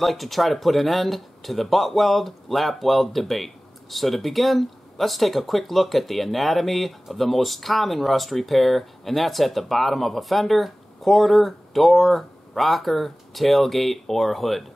I'd like to try to put an end to the butt weld, lap weld debate. So to begin, let's take a quick look at the anatomy of the most common rust repair, and that's at the bottom of a fender, quarter, door, rocker, tailgate, or hood.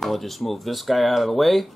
We'll just move this guy out of the way.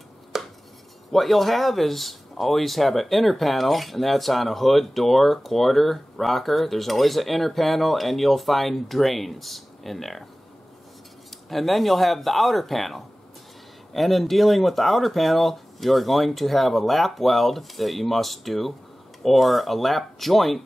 What you'll have is always have an inner panel, and that's on a hood, door, quarter, rocker. There's always an inner panel, and you'll find drains in there. And then you'll have the outer panel. And in dealing with the outer panel, you're going to have a lap weld that you must do, or a lap joint,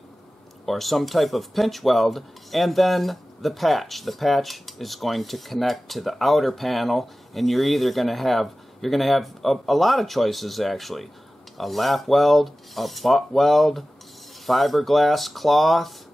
or some type of pinch weld, and then the patch. The patch is going to connect to the outer panel, and you're either going to have you're going to have a, a lot of choices actually. A lap weld, a butt weld, fiberglass cloth,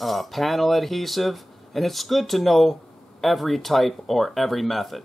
uh, panel adhesive, and it's good to know every type or every method.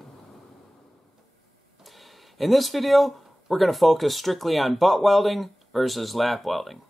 In this video, we're going to focus strictly on butt welding versus lap welding.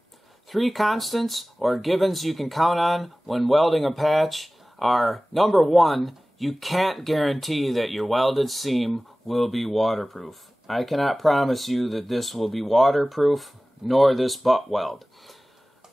Three constants or givens you can count on when welding a patch are number one, you can't guarantee that your welded seam will be waterproof. I cannot promise you that this will be waterproof, nor this butt weld.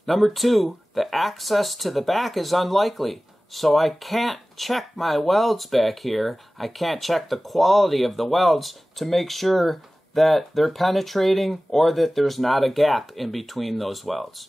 Number two, the access to the back is unlikely. So I can't check my welds back here. I can't check the quality of the welds to make sure that they're penetrating or that there's not a gap in between those welds.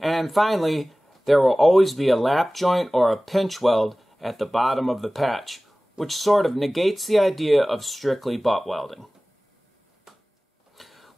And finally, there will always be a lap joint or a pinch weld at the bottom of the patch, which sort of negates the idea of strictly butt welding.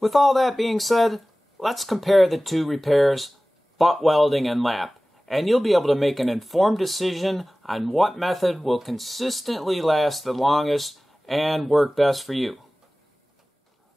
With all that being said, let's compare the two repairs, butt welding and lap and you'll be able to make an informed decision on what method will consistently last the longest and work best for you.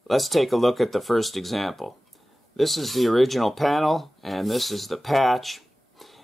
Let's take a look at the first example. This is the original panel and this is the patch.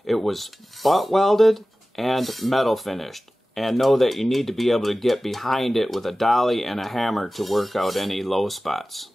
It was butt welded and metal finished. And know that you need to be able to get behind it with a dolly and a hammer to work out any low spots.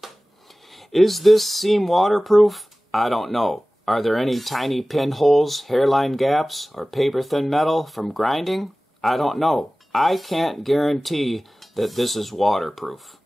Is this seam waterproof? I don't know. Are there any tiny pinholes, hairline gaps, or paper-thin metal from grinding? I don't know. I can't guarantee that this is waterproof.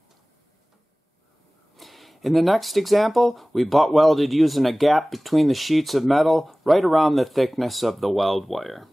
In the next example, we butt welded using a gap between the sheets of metal right around the thickness of the weld wire.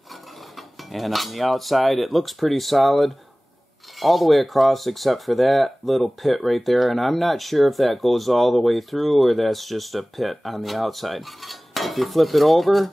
And on the outside, it looks pretty solid all the way across except for that little pit right there and I'm not sure if that goes all the way through or that's just a pit on the outside. If you flip it over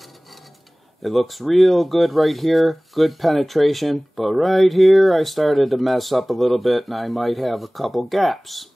it looks real good right here, good penetration, but right here I started to mess up a little bit and I might have a couple gaps.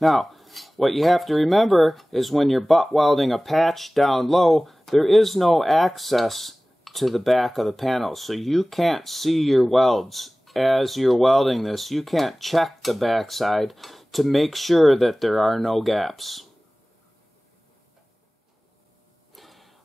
Now, what you have to remember is when you're butt welding a patch down low, there is no access to the back of the panel, so you can't see your welds as you're welding this, you can't check the backside to make sure that there are no gaps.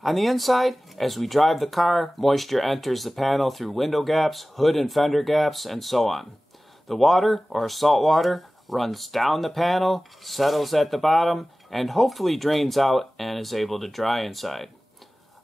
On the inside, as we drive the car, moisture enters the panel through window gaps, hood and fender gaps, and so on. The water, or salt water, runs down the panel, settles at the bottom, and hopefully drains out and is able to dry inside.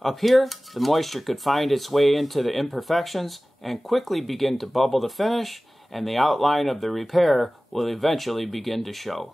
Up here, the moisture could find its way into the imperfections and quickly begin to bubble the finish, and the outline of the repair will eventually begin to show.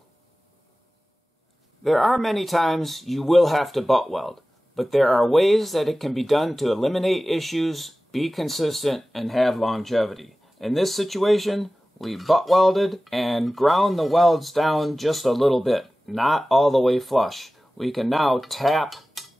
There are many times you will have to butt weld, but there are ways that it can be done to eliminate issues, be consistent, and have longevity. In this situation, we butt welded and ground the welds down just a little bit, not all the way flush. We can now tap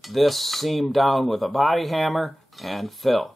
this seam down with a body hammer and fill.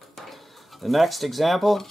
The next example,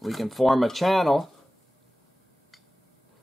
we can form a channel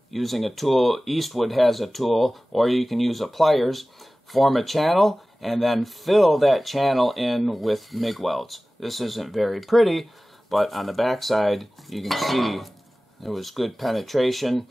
using a tool. Eastwood has a tool, or you can use a pliers. Form a channel and then fill that channel in with MIG welds. This isn't very pretty, but on the back side you can see there was good penetration.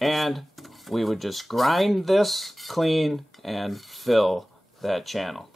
And we would just grind this clean and fill that channel.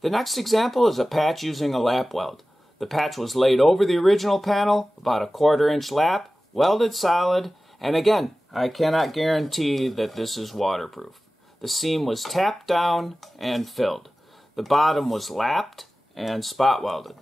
The next example is a patch using a lap weld. The patch was laid over the original panel, about a quarter inch lap, welded solid, and again, I cannot guarantee that this is waterproof. The seam was tapped down and filled. The bottom was lapped and spot welded.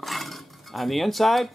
On the inside,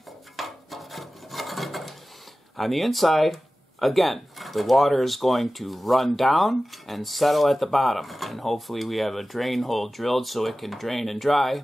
On the inside, again, the water is going to run down and settle at the bottom. And hopefully we have a drain hole drilled so it can drain and dry.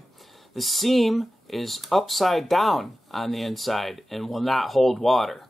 The seam is upside down on the inside and will not hold water.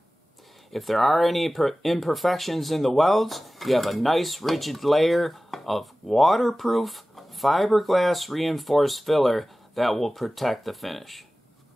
If there are any imperfections in the welds, you have a nice rigid layer of waterproof fiberglass reinforced filler that will protect the finish.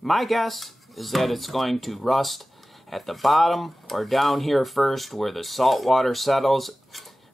My guess is that it's going to rust at the bottom or down here first where the salt water settles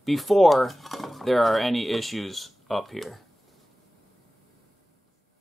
before there are any issues up here.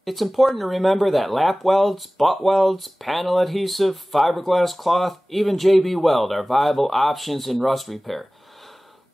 It's important to remember that lap welds, butt welds, panel adhesive, fiberglass cloth, even JB Weld are viable options in rust repair,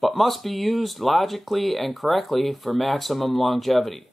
but must be used logically and correctly for maximum longevity.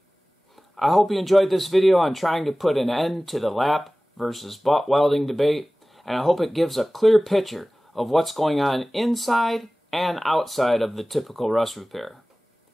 I hope you enjoyed this video on trying to put an end to the lap versus butt welding debate, and I hope it gives a clear picture of what's going on inside and outside of the typical rust repair.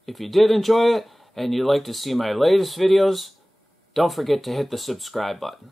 If you did enjoy it and you'd like to see my latest videos, don't forget to hit the subscribe button.